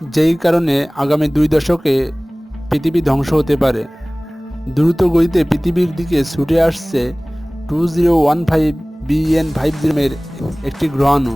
যেই কারণে আগামী দুই দশকে পৃথিবী ধ্বংস হতে পারে। দ্রুত গতিতে পৃথিবীর দিকে ছুটে আসছে two zero one five BN five জিরোমের একটি গ্রহাণু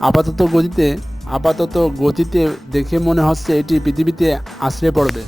আপাতত গতিতে আপাতত গতিতে দেখে মনে হচ্ছে এটি পৃথিবীতে আছড়ে পড়বে।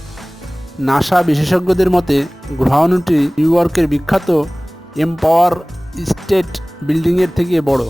নাসা বিশেষজ্ঞদের মতে গ্রহাণুটি নিউ ইয়র্কের বিখ্যাত এমপাওয়ার স্টেট বিল্ডিংয়ের থেকে বড়।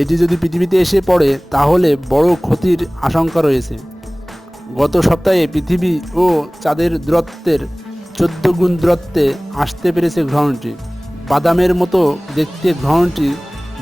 এটি যদি পৃথিবীতে এসে পড়ে, তাহলে বড় ক্ষতির আশঙ্কা রয়েছে। গত সপ্তাহে পৃথিবী ও চাঁদের দূরত্বের চোদ্দ গুণ দূরত্বে আসতে পেরেছে গ্রহণটি। বাদামের মতো দেখতে গ্রহণটি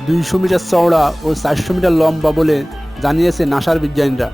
দুইশো মিটার চওড়া ও চারশো মিটার লম্বা বলে জানিয়েছে নাসার বিজ্ঞানীরা।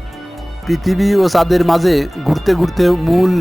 পৃথিবী ও চাঁদের মাঝে ঘুরতে ঘুরতে মূল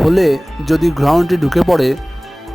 হলে যদি গ্রহণটি ঢুকে পড়ে,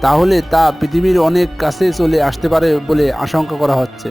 তাহলে তা পৃথিবীর অনেক কাছে চলে আসতে পারে বলে আশঙ্কা করা হচ্ছে।